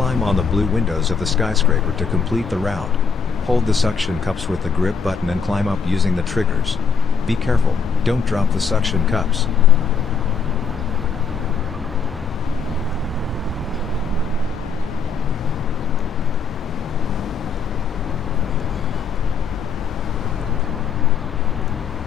Climb on the blue windows of the skyscraper to complete the route. Hold the suction cups with the grip button and climb up using the triggers. Be careful, don't drop the suction cups.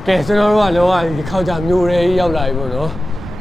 ကဲကျွန်တော်တို့ကလောကဒီခောက်ကြမျိုးရဲကြီးရောက်လာပြီပေါ့နော်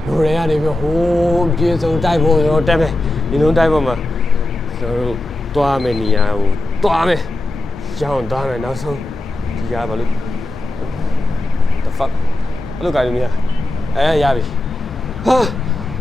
မျိုးရဲကနေပြီးဟိုးပြေဆုံးတိုက်ဖို့ကျွန်တော်တက်မယ်ဒီလုံးတိုက်ဖို့မှာ ကျွန်တော်တို့တွားမယ်နေရာကိုတွားမယ်ရောင်းတွားမယ်နောက်ဆုံးဒီကဘာလို့ the fuck ဘယ်လိုကြိုင်လို့မရအဲရပြီဟာ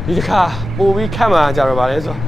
ဒီတစ်ခါပို့ပြီးခတ်မှာကြတော့ဗာလဲဆိုတော့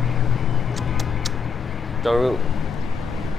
ကျွန်တော်တို့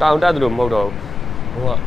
တောင်တက်တယ်လို့မဟုတ်တော့ဘူးဟိုက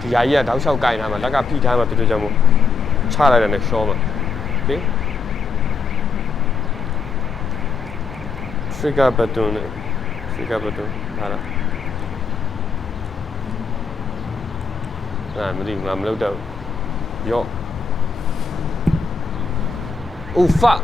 ဒီယာကြီးကတောက်လျှောက်ကင်ထားမှာလက်ကဖိထားမှာဖြစ်တဲ့ကြောင့်မို့ချလိုက်တယ်နဲ့ရှောမှာဟင် trigger button နဲ့ trigger button ဟာလားအာမသိဘူးငါမလုပ်တော့ဘူးယော Oh fuck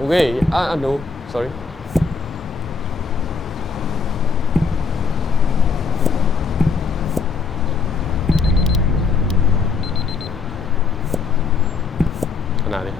Okay ah no sorry ခဏလေး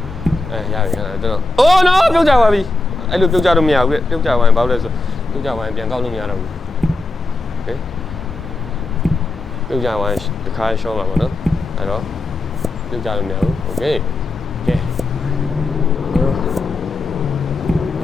အဲရပြီခဏကျွန်တော် Oh no ပြုတ်ကြပါပြီ အဲ့လိုပြုတ်ကြလို့မရဘူးတဲ့ပြုတ်ကြပါရင်ဘာလို့လဲဆိုပြုတ်ကြပါရင်ပြန်ကောက်လို့မရတော့ဘူးဟင်ပြုတ်ကြပါရင်တစ်ခါရှော့မှာပေါ့နော်အဲ့တော့ပြုတ်ကြလို့မရဘူး Okay ကဲ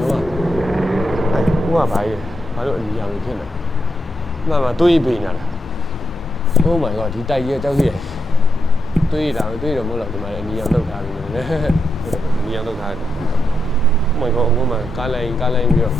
ဟိုကအဲ့ဟိုကဘာကြီးဘာလို့အနီရောင်ဖြစ်နေမှန်မှတွေးပေးနေတာ Oh my god ဒီတိုက်ရဲ့ကြောက်စီရယ်တွေးတာပဲတွေးတော့မဟုတ်တော့ဒီမှာလည်းနီအောင်လောက်ထားပြီလေနီအောင်လောက်ထားတယ်။ Oh my god အမမကားလိုင်းကားလိုင်းပြီးတော့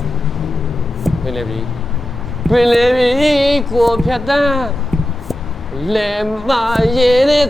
ပင်လေပြီပင်လေပြီကိုဖြတ်တန်းလေမရဲတဲ့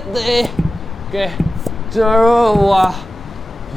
ကဲကျွန်တော်ဝါ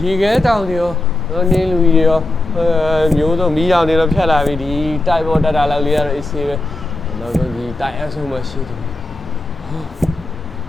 ရေခဲတောင်တွေရောနေလူကြီးတွေရောအဲမျိုးစုံမီးတောင်တွေတော့ဖြတ်လာပြီဒီတိုက်ပေါ်တက်တာလောက်လေးရတော့အေးဆေးပဲနောက်ဆုံးဒီတိုက်အဆုံးမရှိတယ်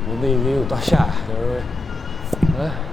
မသေးလေးကိုသွားရှာကျွန်တော်တို့ဟမ်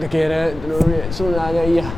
တကယ်လည်းကျွန်တော်တို့ရဲ့စွန့်စားကြကြီးဟာ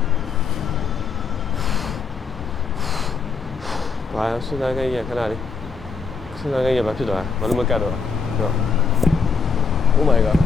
ဘာစွန့်စားကြကြီးခဏလေးစွန့်စားကြကြီးဘာဖြစ်သွားလဲဘာလို့မကတ်တော့တော့ Oh my god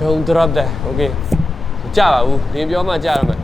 don't drop that okay ကြပါဘူးနင်ပြောမှကြရမယ်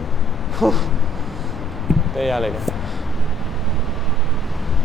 တဲရလိုက်တယ်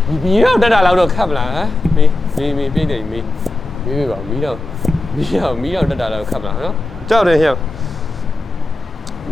မီမီတော့တက်တာလောက်တော့ခတ်မလားဟမ်မီမီမီပြိတ်တယ်မီမီမီပါမီတော့မီတော့မီတော့တက်တာလောက်ခတ်မလားနော်ကြောက်တယ်ဟဲ့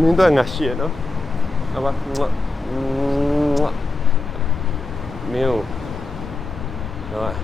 မင်းတော့ငါရှိရနော်အဘမွတ်မွတ်မင်းတို့တော့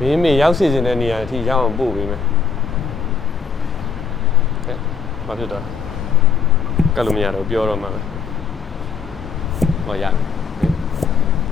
မင်းမေရောက်စီစဉ်တဲ့နေရာအထိရောက်အောင်ပို့ပေးမယ်ဟဲ့ဘာဖြစ်တော့ကတ်လို့မရတော့ပြောတော့မှာပဲဟောရတယ်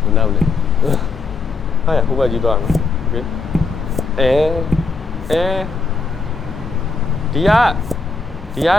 ဟဲ့နောက်လေ ဟာရဟိုဘက်ကြီးသွားမယ်โอเคအဲအဲဒီကဒီက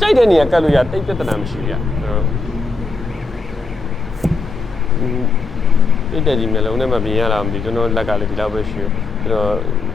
ကြိုက်တဲ့နေရာကတ်လို့ရတိတ်ပြဿနာမရှိဘူးရအဲ့တော့ပြိတ္တကြီးမျိုးလုံးနဲ့မမြင်ရလားမသိကျွန်တော်လက်ကလည်းဒီလောက်ပဲရှိဘူးအဲ့တော့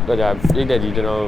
တော့じゃပြိတ္တကြီးကျွန်တော်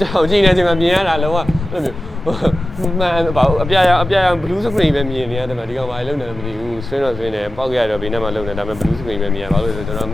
ကြောက်ကြည့်နေချိန်မှာမြင်ရတာလုံးဝအဲ့လိုမျိုးမှန်ပါဘူးအပြာရောင်အပြာရောင် blue screen ပဲမြင်နေရတယ်မှာဒီကောင်ဘာလုံးနေလဲမသိဘူး screen တော့ screen တယ်ပေါက်ရတော့ဘေးနဲ့မှလုံးနေဒါပေမဲ့ blue screen ပဲမြင်ရပါလို့ဆိုကျွန်တော်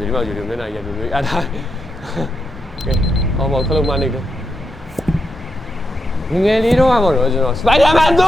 ဒီမှာယူနေမျက်နှာရက်ပြီးအားထားကဲအော်မောခလုံးမနေတယ် ငငယ်လေးတော့ကပေါ့နော်ကျွန်တော် Spider-Man 2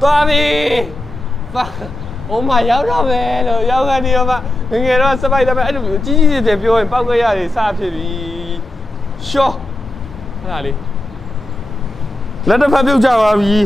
သွားပြီပါ Oh my ရောက်တော့မယ်လို့ရောက်ကနေတော့မှငငယ်တော့ Spider-Man အဲ့လိုကြီးကြီးကျယ်ကျယ်ပြောရင်ပောက်ကရတွေစဖြစ်ပြီရှော့ဟဲ့လားလေလက်တစ်ဖက်ပြုတ်ကြပါပြီ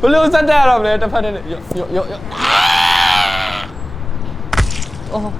ဘလို့စက်တက်ရတော့မလဲတစ်ဖက်နဲ့ရောရောရော ရောအော်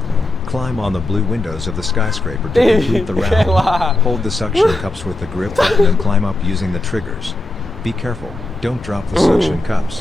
Climb on the blue windows of the skyscraper to Hey, complete the wow. route. Hold the suction cups with the grip button and climb up using the triggers. Be careful, don't drop the suction cups.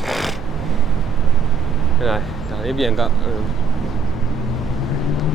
ဟဲ့လားဒါလေးပြန်က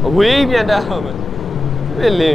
အဝေးပြန်တက်အောင်မယ်ပြစ်လေ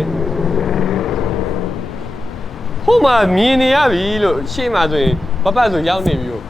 ဟိုမှာမြင်နေရပြီလို့ရှေ့မှာဆိုရင်ပပတ်ဆိုရောက်နေပြီလို့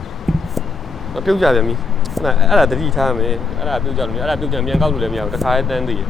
မပြုတ်ကြပြန်ပြီ အဲ့ဒါအဲ့ဒါတတိထားမယ်အဲ့ဒါပြုတ်ကြလို့မရအဲ့ဒါပြုတ်ကြပြန်ကောက်လို့လည်းမရဘူးတခါရဲတန်းသေးရ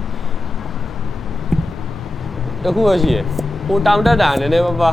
တစ်ခုတော့ရှိရယ်ဟိုတောင်တက်တာနည်းနည်းပါးပါ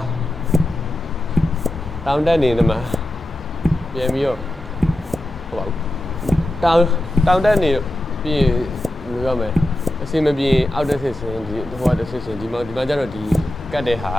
တောင်တက်နေတယ်မှာပြန်ပြီးတော့ဟိုပါဘူးတောင်တောင်တက်နေတော့ပြီးရင်ဘယ်လိုပြောမလဲအစင်မပြေရင်အောက်တက်ဆစ်စင်ဒီဟိုကတက်ဆစ်စင်ဒီမှာဒီမှာကျတော့ဒီကတ်တဲ့ဟာ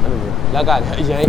အဲ့လိုမျိုးလက်ကလည်းအရင်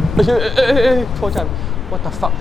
ထောချ what the fuck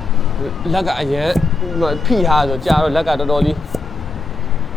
လက်ကအရင်ဟိုမှာဖိထားဆိုကြာတော့လက်ကတော်တော်လေး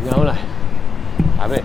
ညောင်းလာဒါပဲ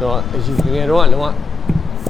တော့အရင်ငယ်တော့ကလုံးဝ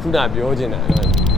ခုနပြောချင်တာအဲ့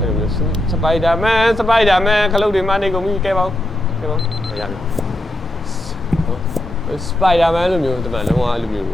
လိုမျိုးစပိုက်ဒါမန်စပိုက်ဒါမန်ခလုတ်တွေမနေကုန်ပြီကဲပါဦးကဲပါဦးရပြီစပိုက်ဒါမန်လိုမျိုးဒီမှာလုံးဝအဲ့လိုမျိုး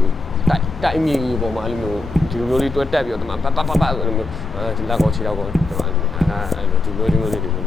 တိုက်တိုက်မြေကြီးပေါ်မှာအဲ့လိုမျိုးဒီလိုမျိုးလေးတွဲတက်ပြီးတော့ဒီမှာပတ်ပတ်ပတ်ပတ်အဲ့လိုမျိုးအဲဒီလက်ကောခြေတော့ကောဒီမှာအာအဲ့လိုဒီလိုဒီလိုလေးဒီလို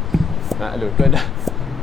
အဲ့လိုတွဲတက်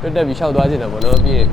တွဲတက်ပြီးရှောက်သွားနေတာပေါ့နော်ပြီးရင်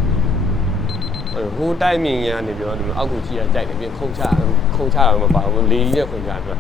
အဲ့ဟိုတိုက်မြင်ရနေပြောဒီမှာအောက်ကိုကြည့်ရကြိုက်တယ်ပြီးခုံချခုံချတော့မပါဘူးလေကြီးနဲ့ခုံချပြဟဲ့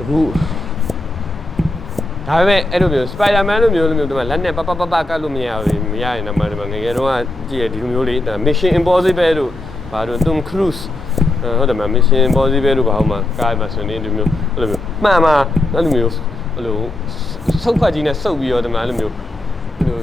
အခုဒါပေမဲ့အဲ့လိုမျိုးစပိုင်ဒါမန်လိုမျိုးလိုမျိုးဒီမှာလက်နဲ့ပပပပကတ်လို့မရဘူးမရရင်တော့ဒီမှာငယ်ငယ်တုန်းကကြည့်ရဒီလိုမျိုးလေးဒါ Mission Impossible တို့ဘာလို့ Tom Cruise ဟုတ်တယ်မ Mission Impossible တို့ဘာဟုတ်မှာကားမှာဆိုနေဒီမျိုးအဲ့လိုမျိုးမှန်မှာအဲ့လိုမျိုးအဲ့လိုဆုပ်ခွက်ကြီးနဲ့စုပ်ပြီးတော့ဒီမှာအဲ့လိုမျိုးအဲ့ လို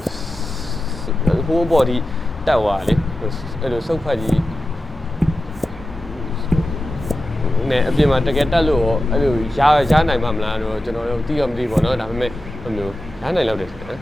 ဟိုးဘော်ဒီတက်သွားလေအဲ့လိုဆုပ်ခွက်ကြီးနဲ့အပြင်မှာတကယ်တက်လို့ရောအဲ့လိုရရနိုင်မှာမလားတော့ကျွန်တော်တို့သိရမသိဘူးပေါ့နော်ဒါပေမဲ့အဲ့လိုရနိုင်လောက်တယ်ထင်တယ်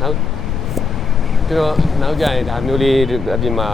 နောက်ကျွန်တော်နောက်ကြရင်ဒါမျိုးလေးအပြင်မှာ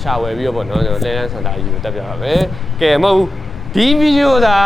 ရှာဝယ်ပြီးတော့ပေါ့နော်ကျွန်တော်လဲလန်းစန်တာကြီးကိုတက်ပြပါမယ်ကဲမဟုတ်ဘူးဒီဗီဒီယိုသာ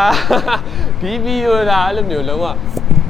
ဒီဗီဒီယိုသာအဲ့လိုမျိုးလုံးဝ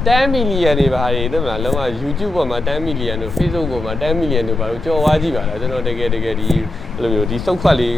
10 million တွေပါတွေတဲ့မလားလုံးဝ YouTube ပေါ်မှာ10 million တို့ Facebook ပေါ်မှာ10 million တို့ပါလို့ကြော်ဝါးကြည့်ပါလားကျွန်တော်တကယ်တကယ်ဒီအဲ့လိုမျိုးဒီစုပ်ခွက်လေး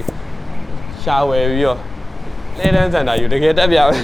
ရှာဝယ်ပြီးတော့လဲတန်းစန်တာယူတကယ်တက်ပြပဲ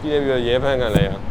ပြီးတယ်ပြီးတော့ရဲဖန်းခံလိုက်အောင်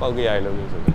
ပောက်ကြရလို့လို့ဆိုတော့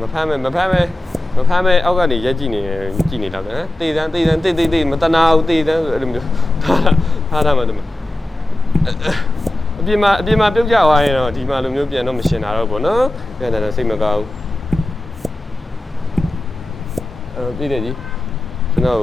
မဖမ်းမယ်မဖမ်းမယ်မဖမ်းမယ်အောက်ကနေရက်ကြည့်နေကြည့်နေတော့တယ်တေးတန်းတေးတန်းတေးတေးတေးမတနာဘူးတေးတန်းအဲ့လိုမျိုးထားထားမှတမ အပြင်မှာအပြင်မှာပြုတ်ကြသွားရင်တော့ဒီမှာလိုမျိုးပြန်တော့မရှင်တာတော့ပေါ့နော်ပြန်တယ်စိတ်မကောင်းဘူးအဲ့တော့ပြည့်တယ်ကြီးကျွန်တော်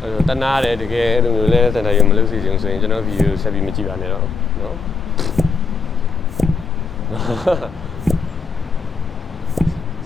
အဲ့တော့တနာတယ်တကယ်အဲ့လိုမျိုးလဲစင်တာရုံမလုပ်စီချင်ဆိုရင်ကျွန်တော်ဗီဒီယိုဆက်ပြီးမကြည့်ပါနဲ့တော့နော်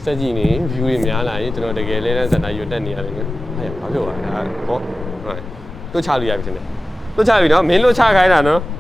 စက်ကြည့်နေ view တွေများလာရင်ကျွန်တော်တကယ်လဲတဲ့စက်တာရွတ်တက်နေရတယ်နော်။အဲ့ဘာဖြစ်သွားလဲ။ဟော။ဟုတ်။တွတ်ချလို့ရပြီထင်တယ်။တွတ်ချပြီနော်။မင်းလွတ်ချခိုင်းတာနော်။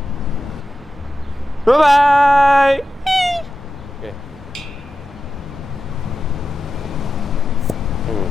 Bye bye ။ကဲ။ဟွန်း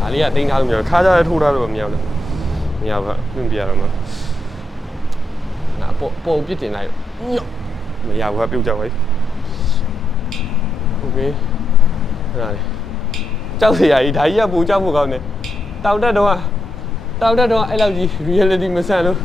။ဒါလေးကတင်းထားလို့မရဘူး။ခါကြရထိုးထားလို့မရဘူးလား။မရဘူး။ပြင်ပြရတော့မှာ။ငါပေါ်ပေါ်ပြစ်တင်လိုက်။ညော့။မရဘူးကပြုတ်ကြပါ့။ Okay ။အဲ့ဒါလေကြောက်စရာကြီးဒါကြီးကပူကြောက်ဖို့ကောင်းတယ်တောက်တက်တော့တောက်တက်တော့အဲ့လောက်ကြီး reality မဆန်လို့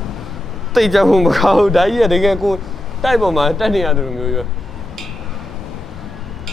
တိတ်ကြောက်ဖို့မကောင်းဘူးဒါကြီးကတကယ်ကို တိုက်ပေါ်မှာတက်နေရတယ်လို့မျိုးရော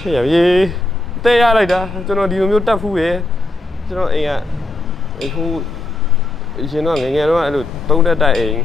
ဟေ့ရပြီတဲရလိုက်တာကျွန်တော်ဒီလိုမျိုးတက်ဖူးရယ်ကျွန်တော်အိမ်ကအခုရှင်တော့ငယ်ငယ်တော့အဲ့လိုတုံးတက်တိုက်အိမ်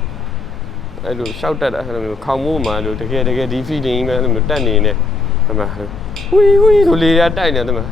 အဲ့လိုရှောက်တက်တာအဲ့လိုမျိုးခေါင်းမိုးမှာအဲ့လိုတကယ်တကယ်ဒီ feeling ပဲအဲ့လိုမျိုးတက်နေနေဟိုမှာဝီဝီဆိုလေရတိုက်နေတယ်မှာ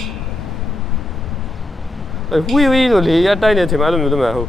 ဝီဝီဆိုလေရတိုက်နေတယ်မှာအဲ့လိုမျိုးတမှာဟို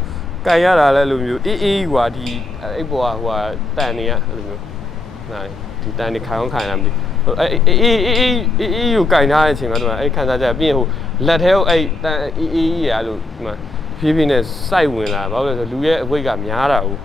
ကန်ရတာလည်းအဲ့လိုမျိုးအေးအေးကွာဒီအဲ့ပေါ်ကဟိုဟာတန်နေရအဲ့လိုမျိုး နားဒီတန်နေခိုင်အောင်ခိုင်လာမသိဟိုအေးအေးအေးအေးအေးအေးကိုကန်ထားတဲ့အချိန်မှာတမှာအဲ့ခန်းစားချက်ပြီးရင်ဟိုလက်ထဲကိုအဲ့တန်အေးအေးကြီးရအဲ့လိုဒီမှာဖြည်းဖြည်းနဲ့စိုက်ဝင်လာဘာလို့လဲဆိုလူရဲ့အဝိတ်ကများတာဟုတ်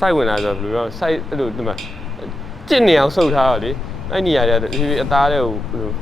စိုက်ဝင်လာဆိုဘယ်လိုလဲစိုက်အဲ့လိုဒီမှာကျင့်နေအောင်ဆုပ်ထားတော့လေအဲ့နေရာတွေဒီအသားတဲ့ဟိုဘယ်လို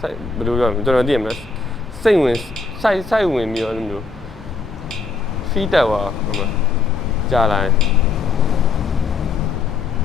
စိုက်ဘယ်လိုပြောမလဲကျွန်တော်သိရမလားစိတ်ဝင်စိုက်စိုက်ဝင်ပြီးတော့အဲ့လိုမျိုးဖီးတက်သွားဟိုမှာကြာလာရင်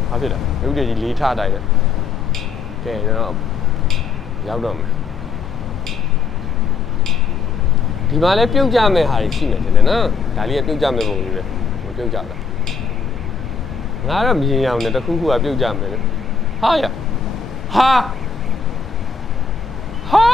ဘာဖြစ်လဲရုပ်တည်ကြီးလေးထတိုက်တယ်ကဲကျွန်တော်ရောက်တော့မယ်ဒီမှာလည်းပြုတ်ကြမဲ့ဟာတွေရှိနေတယ်နော်ဒါလေးကပြုတ်ကြမဲ့ပုံကြီးပဲဟိုပြုတ်ကြတာငါတော့မြင်ရအောင်နဲ့တခုခုကပြုတ်ကြမယ်လေဟာရဟာဟာ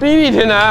ပြီးပြီထင်တာ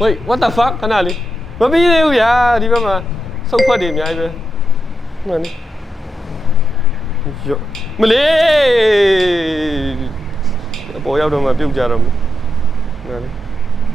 wait what the fuck ခဏလေးမပြီးသေးဘူးဗျာဒီဘက်မှာစုပ်ခွက်တွေအများကြီးပဲ မှန်နေရောမလေးအပေါ်ရောက်တော့မှပြုတ်ကြတော့မယ်နော်လေ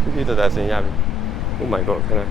ပြပြတတဆင်ရပြီ Oh my god ခဏ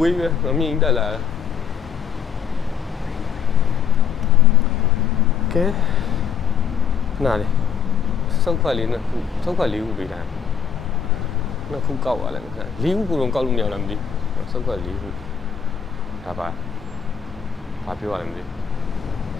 ဝေးပဲမမြင်တက်လာကဲနားလေစောက်ခွက်လေးနှစ်ခုစောက်ခွက်လေးခုပေးထား နှစ်ခုကောက်ပါလိုက်ခဏလေးခုကိုတော့ကောက်လို့မရဘူးလားမသိဘူးစောက်ခွက်လေးခုဒါပါဘာပြောရလဲမသိဘူး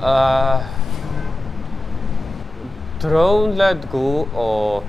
အာ drone let go or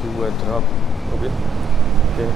you will drop okay okay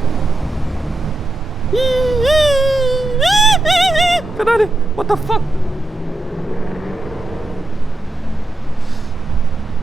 ခဏလေး what the fuck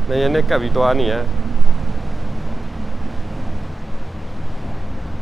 နေရနဲ့ကပ်ပြီးတွားနေရ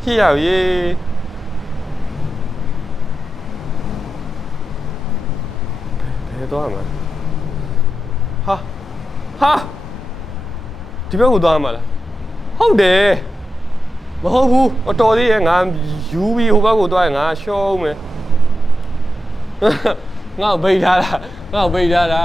ဟိရရေဘယ်တော့မှာဟာဟာဒီဘက်ကိုသွားမှာလားဟုတ်တယ်မဟုတ်ဘူးအတော်သေးရဲ့ငါယူပြီးဟိုဘက်ကိုသွားရင်ငါရှောင်းမယ်ငါ့ကိုပိတ်ထားတာငါ့ကိုပိတ်ထားတာ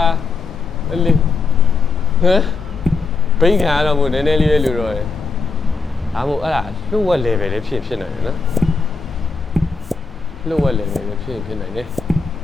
အလေးဟမ်ပိတ်ခံရတော့မို့နည်းနည်းလေးပဲလူတော့တယ် အားမို့အဲ့ဒါလှုပ်ဝက် level လေးဖြစ်ဖြစ်နိုင်တယ်နော်လှုပ်ဝက် level လေးဖြစ်ဖြစ်နိုင်တယ်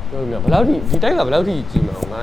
ပြောလို့မရဘယ်လောက်ထိဒီတိုက်ကဘယ်လောက်ထိကြီးမအောင်ငါ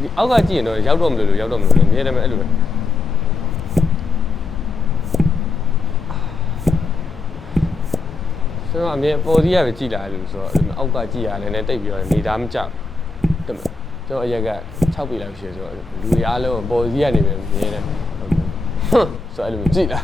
ဒီအောက်ကကြည့်ရင်တော့ရောက်တော့မလို့လို့ရောက်တော့မလို့လည်းမြဲတယ်မဲ့အဲ့လိုပဲကျွန်တော်အမြဲပေါ်စီးရပဲကြည်လာတယ်လို့ဆိုတော့အဲ့လိုမျိုးအောက်ကကြည်ရတယ်နဲ့တိတ်ပြီးတော့နေသားမကြောက်တက်မလားကျွန်တော်အရက်က6ပြီလောက်ရှိဆိုတော့လူတွေအားလုံးပေါ်စီးရနေပဲမြဲတယ်ဟုတ်ကဲ့ဟွန်းဆိုအဲ့လိုမျိုးကြည်လာ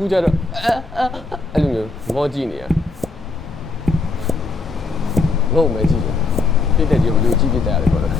ခုကျတော့အဲအဲအဲ့လိုမျိုးမောကြည့်နေရငုံမဲကြည့်တယ်တိတ်တက်ကြီးဘယ်လိုကြည့်ပြတယ်လဲပေါ့နော်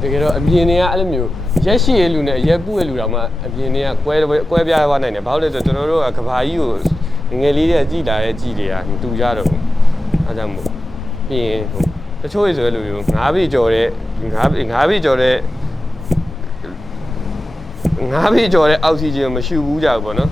တကယ်တော့အမြင်တွေကအဲ့လိုမျိုးရက်ရှိရဲ့လူနဲ့ရက်ပူရဲ့လူတောင်မှအမြင်တွေကကွဲကွဲပြားသွားနိုင်တယ်ဘာလို့လဲဆိုတော့ကျွန်တော်တို့ကကဘာကြီးကိုငငယ်လေးတွေကကြည်လာတဲ့ကြည်တွေကမတူကြတော့ဘူးအဲကြောင့်မို့ပြီးရင်ဟိုတချို့ရေဆိုတဲ့လူမျိုး၅ပြီကျော်တဲ့၅ပြီ၅ပြီကျော်တဲ့ငါးပြီကျော်တဲ့အောက်ဆီဂျင်မရှိဘူးကြဘူးပေါ့နော်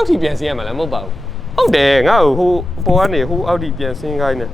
အောက်ဆီပြန်ဆင်းရမှာလားမဟုတ်ပါဘူးဟုတ်တယ်ငါ့ကိုဟိုအပေါ်ကနေဟိုအောက်ထိပြန်ဆင်းခိုင်းတယ်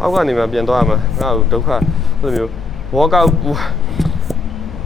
အောက်ကနေမှပြန်သွားမှာငါ့ကိုဒုက္ခအဲ့လိုမျိုး workout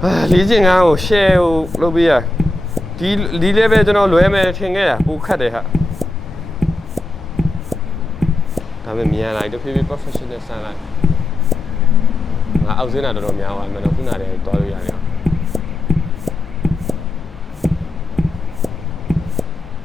အာလေးကျင်ငန်းကို share ကိုလုပ်ပေးရဒီဒီ level ကျွန်တော်လွဲမယ်ထင်ခဲ့တာပိုခတ်တယ်ဟာဒါပေမဲ့မြန်လိုက်တဖြည်းဖြည်း professional ဆန်လိုက်ငါ အောက်စင်းတာတော်တော်များသွားမယ်နော်ခုနတည်းတွားလို့ရတယ်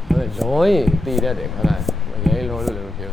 ဟဲ့လောရင်တည်တတ်တယ်ခါလာအရင်လောလို့လည်းမပြော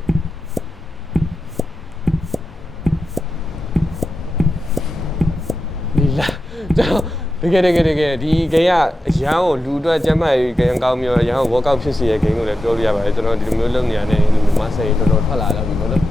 ဒီလာကျွန်တော်တကယ်တကယ်တကယ်ဒီဂိမ်းကအရန်ကိုလူအတွက်ကျမ်းမာရေးဂိမ်းကောင်းမျိုးအရန်ကို workout ဖြစ်စီရဲ့ဂိမ်းလို့လည်းပြောလို့ရပါတယ်ကျွန်တော်ဒီလိုမျိုးလုပ်နေရတဲ့ဒီလိုမဆိတ်တော်တော်ထွက်လာတော့ပြီဘောလို့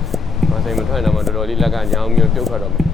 မဆိတ်မထွက်တော့မှတော်တော်လေးလက်ကညောင်းမျိုးပြုတ်ထွက်တော့မှာဒါ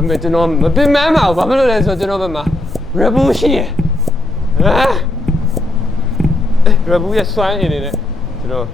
ပေမဲ့ကျွန်တော်မပင်ပန်းပါဘူးဘာဖြစ်လို့လဲဆိုတော့ကျွန်တော်ဘက်မှာ rebel ရှိရဟမ် rebel ရဲ့စွမ်းအင်နေနဲ့ကျွန်တော်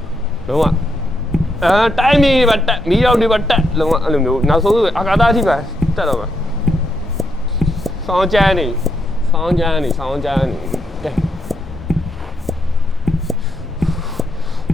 လုံးဝအဲတိုင်းမီပါတက်မီရောက်တွေပါတက်လုံးဝအဲ့လိုမျိုးနောက်ဆုံးဆိုအာကာသအထိပါတက်တော့မှာဆောင်းကျန်းနေဆောင်းကျန်းနေဆောင်းကျန်းနေကဲ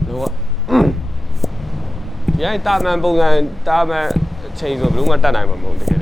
လောကဒီအိုင်တာမန်ပုံစံတာမန်အချိန်ဆိုဘယ်လို့မှတတ်နိုင်မှာမဟုတ်တကယ်တကယ်တကယ်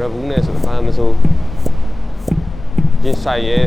ရဘူးနဲ့ဆိုဘာမှမဆိုရင်ဆိုင်ရဲ့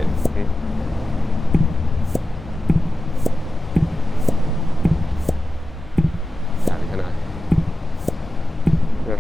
ဒါလည်းခဏ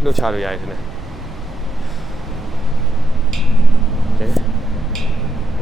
လှုပ်ချလို့ရတယ်ခဏ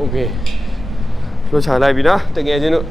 Okay လှုပ်ချလိုက်ပြီနော်တကယ်ချင်းတို့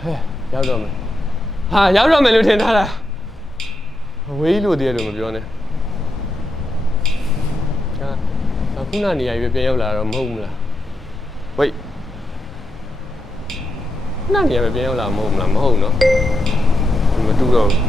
ဟဲ့ရောက်တော့မယ်ဟာရောက်တော့မယ်လို့ထင်ထားတာ ဝေးလို့တည်းလို့မပြောနဲ့ဟာအခုနနေရာရွေးပြန်ရောက်လာတော့မဟုတ်ဘူးလားဝိတ်ခုနနေရာပဲပြန်ရောက်လာမဟုတ်ဘူးလားမဟုတ်နော်မတူတော့ဘူး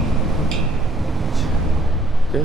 ကဲ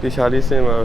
တေချာလေးစင်းမှာ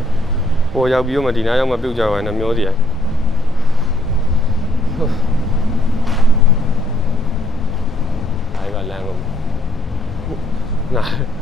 ပေါ်ရောက်ပြီးတော့မှဒီနားရောက်မှပြုတ်ကြပါနဲ့မျောစီရအိုင်ပါလမ်းကုန်နာကွာ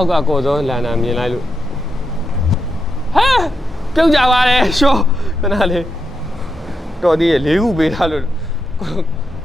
အောက်ကကော်စောလန်နာမြင်လိုက်လို့ဟဲပြုတ်ကြပါတယ်ရှော့ခဏလေးတော်သေးရဲ့လေးခုပေးထားလို့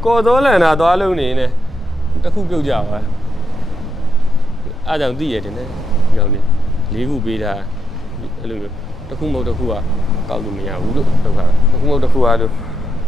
ကော်စောလန်နာသွားလို့နေနေတစ်ခုပြုတ်ကြပါအားကြောင့်သိရတယ်နဲ့ဒီကောင်လေးလေးခုပေးထားအဲ့လိုမျိုးတစ်ခုမဟုတ်တစ်ခုကကောက်လို့မရဘူးလို့ဟုတ်ပါတစ်ခုမဟုတ်တစ်ခုကလို့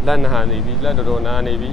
လက်နာနေပြီလက်တော်တော်နာနေပြီ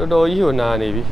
တော်တော်ကြီးကိုနာနေပြီ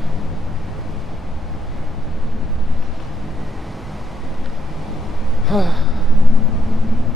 ဟာ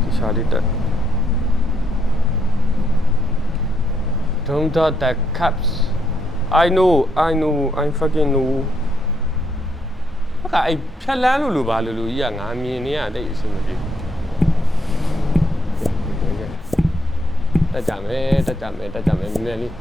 ဒီရှာလေးတက် Don't touch the cups I know I know I fucking know ဟာအဲ့ဖြက်လန်းလို့လို့ပါလို့လို့ကြီးကငါမြင်နေရတဲ့အိမ်စမပြေတက်ကြမယ်တက်ကြမယ်တက်ကြမယ်မြင်မြင်လေး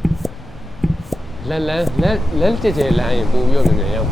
လန်လန်လက်လက်ကျကျလမ်းရင်ပို့ပြီးတော့ငငယ်ရောက်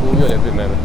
ပို့ပြီးတော့လည်းပြင်မယ်တော်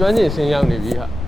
ကျွမ်းကျင်ဆင်းရောက်နေပြီဟာ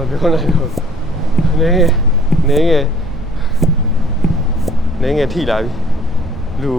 မပြောနိုင်တော့နေနေငယ်နေငယ်ထိလာပြီလူ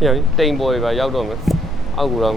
ညတိမ်ပေါ်တွေပါရောက်တော့မယ်အောက်ကတော့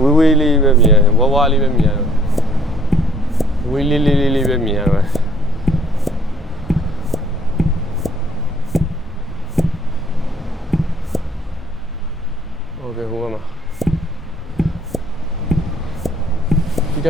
ဝေးဝေးလေးပဲမြင်ရတယ်ဝါးဝါးလေးပဲမြင်ရတော့ဝေးလေးလေးလေးလေးပဲမြင်ရတော့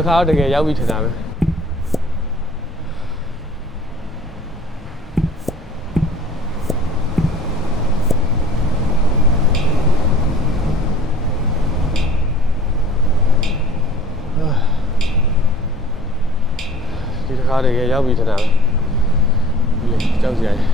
တစ်ခါတော့တကယ်ရောက်ပြီထင်တာပဲဒီတစ်ခါတကယ်ရောက်ပြီထင်တာပဲဒီလေကြောက်စရာကြီး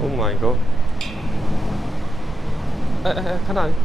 Oh my god အဲအဲခဏလေး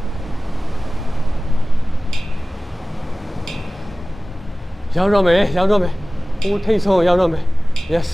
ရောက်တော့မယ်ရောက်တော့မယ်ဟိုထိတ်ဆုံးရောက်တော့မယ် yes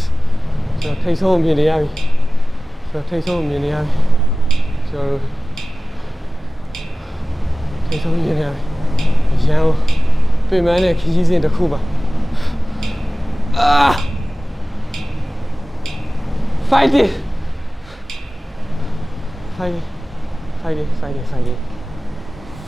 ကျွန်တော်ထိတ်ဆုံးကိုမြင်နေရပြီကျွန်တော်ထိတ်ဆုံးကိုမြင်နေရပြီကျွန်တော်တို့ထိတ်ဆုံးမြင်နေရပြီရန်ကိုပြင်ပန်းတဲ့ခရီးစဉ်တစ်ခုပါအာ fighting fighting fighting fighting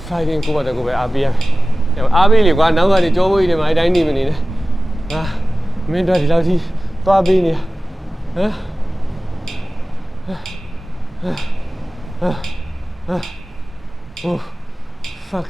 fighting fighting ကိုပါတကိုပဲအားပေးရမယ်အားပေးလေကွာနောက်ကနေကြောဖို့ကြီးတွေမှာအတိုင်းနေမနေနဲ့ငါမင်းတို့ဒီလောက်ကြီးသွားပေးနေဟမ်ဟို fuck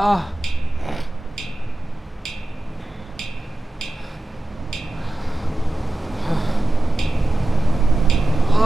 အာ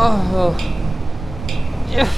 Oh. Yeah.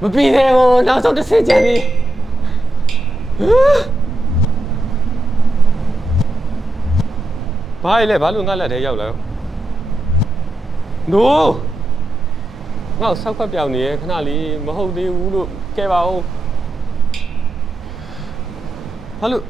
မပြီးသေးဘူးနောက်ဆုံးတစ်ဆင့်ကြံပြီဘာလဲဘာလို့ငါလက်ထဲရောက်လာ။ No ငါ့ကိုဆောက်ခွက်ပြောင်နေရခဏလေးမဟုတ်သေးဘူးလို့ကဲပါဦး။ဘာလို့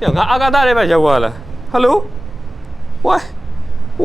ညငါအာဂါတာထဲမှာရောက်သွားလား။ Hello Why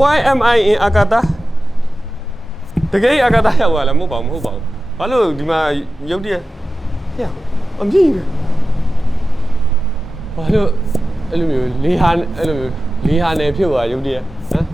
Why am I in Akata တကယ် Akata ရောက်သွားလားမဟုတ်ပါဘူးမဟုတ်ပါဘူးဘာလို့ဒီမှာရုပ်တရက်ဟဲ့အမြင့်ပဲဘာလို့အဲ့လိုမျိုးလေးဟာအဲ့လိုမျိုးလေးဟာနယ်ဖြစ်သွားရုပ်တရက်ဟမ်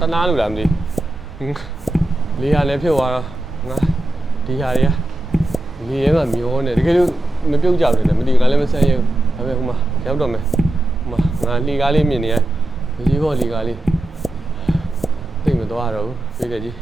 တနာလို့လားမသိဘူးလေးဟာနယ်ဖြစ်သွားတော့ငါဒီဟာတွေကလေးရဲမှာမျောနေတကယ်လို့မပြုတ်ကြဘူးလေမသိဘူးငါလည်းမဆန်းရဘူးဒါပေမဲ့ဟိုမှာရောက်တော့မယ်ဟိုမှာငါလီကားလေးမြင်နေရ ရေးဖို့လီကားလေးသိမသွားတော့ဘူးပြေးကြကြီး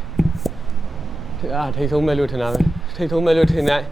အာထိတ်ဆုံးမဲ့လို့ထင်တာပဲထိတ်ဆုံးမဲ့လို့ထင်လိုက်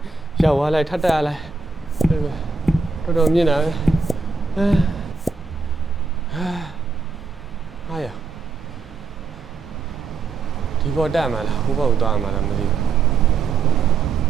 ရောက်သွားလိုက်ထပ်တက်ရလိုက်အဲ့ပဲတော်တော်မြင်တာပဲအဲဟာဟာရဒီဘောတက်မှာလားဟိုဘက်ကိုသွားမှာလားမသိဘူး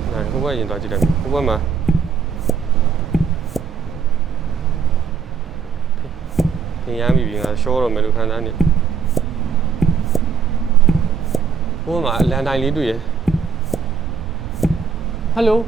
။နာဟိုဘက်ရင်သွားကြည့်တယ်ဟိုဘက်မှာ င်ရမိပြီငါရှောတော့မယ်လို့ခံစားနေဟိုမှာလန်တိုင်းလေးတွေ့ရဟယ်လို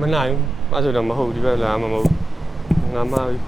မနိုင်ဘူးအဲ့ဆိုတော့မဟုတ်ဘူးဒီဘက်လာမှာမဟုတ်ဘူးငါမှားပြီ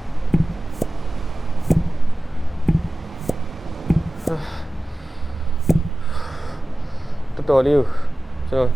တော်တော်လေးကိုကျွန်တော်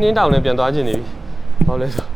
နှင်းတောင်နဲ့ပြန်သွားခြင်းနေပြီ။ဘာလို့လဲဆို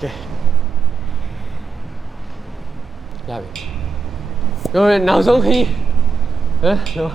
ကဲရပြီ။ကျွန် တော်နောက်ဆုံးခရီးဟမ်တော့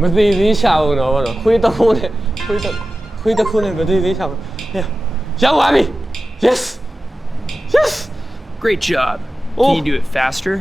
မသေးသေးရှာအောင်တော့ဗောနော်ခွေးတစ်ခုနဲ့ခွေးတစ်ခွေးတစ်ခုနဲ့မသေးသေးရှာအောင်ဟဲ့ရောက်ပါပြီ yes yes Great job. Oh. Can you do it faster?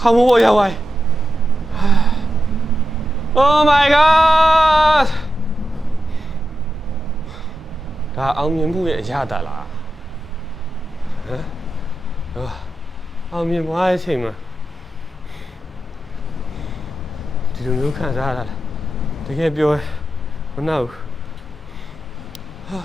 ခေါင်းမိုးရောက်ပါပြီ Oh my god ဒါအောင်မြင်မှုရဲ့အရသာလားဟမ်ဟောအောင်မြင်သွားတဲ့အချိန်မှာ ဒီလိုမျိုးခံစားရတာလားတကယ်ပြောရမနာဘူးဟာ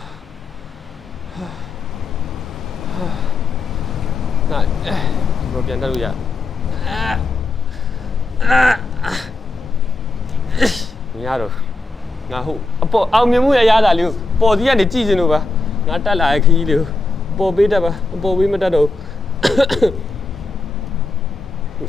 ဟာဟာနာဒီလိုပြန်တက်လို့ရမရတော့ငါဟုတ်အပေါ်အောင်မြင်မှုရဲ့အရသာလေးကိုပေါ်ဒီကနေကြည့်စင်လို့ပါငါတက်လာတဲ့ခကြီးလေးကိုပေါ်ပေးတတ်ပါအပေါ်ပေးမတတ်တော့ဘူး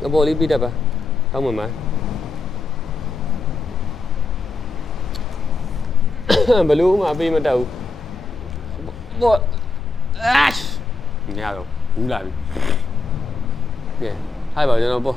အပေါ်လေးပေးတတ်ပါတောင်းမှန်ပါ ဘလို့မှပေးမတတ်ဘူးပေါ်အာရှမရတော့ဘူးလာပြီကဲဟိုက်ပါကျွန်တော်ပေါ်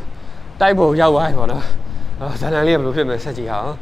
တိုက်ပေါ်ရောက်သွားပြီပေါ့နော်အာဇာလန်လေးကဘယ်လိုဖြစ်မလဲဆက်ကြည့်ဟာနော်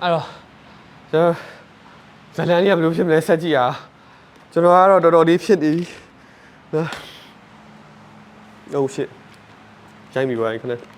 အဲ့တော့ကျွန်တော်ဇလန်ကြီးကဘယ်လိုဖြစ်မလဲဆက်ကြည့်ရအောင်ကျွန်တော်ကတော့တော်တော်လေးဖြစ်နေပြီနော် Oh shit ရိုက်မိပါရင်ခဏ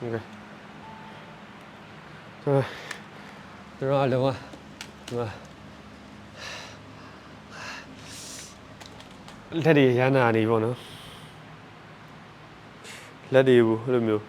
โอเคကျွန်တော်ကျွန်တော်အလုံးဝဒီမှာ လက်တွေရမ်းနာနေပေါ့နော်လက်တွေဘူးအဲ့လိုမျိုး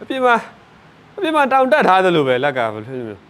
အပြစ်မှာအပြစ်မှာတောင်တက်ထားသလိုပဲလက်ကဘယ်လိုမျိုး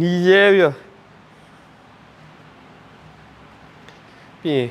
ညီရဲပြီးတော့ပြီးရင်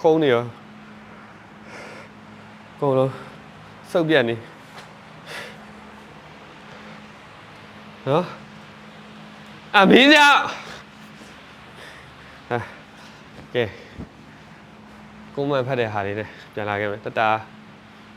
ခုံးနေရောအကုန်လုံးစုပ်ပြတ်နေ နော်အမင်းကြောင့်ဟာကဲကုန်းမှန်ဖတ်တဲ့ဟာလေးနဲ့ပြန်လာခဲ့မယ်တတာ